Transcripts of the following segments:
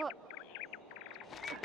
わっ。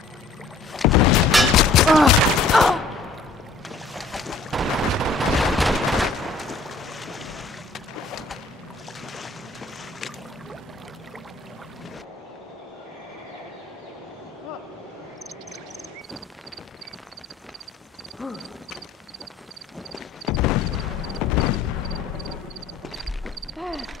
Oh.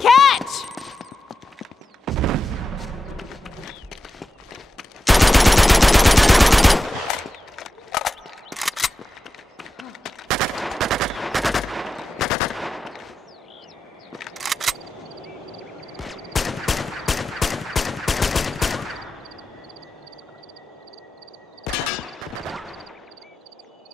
Catch!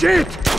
Shit!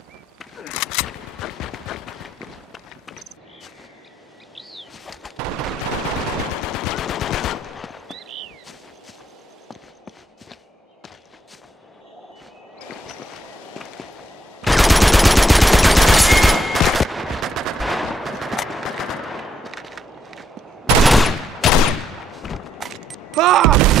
Ah!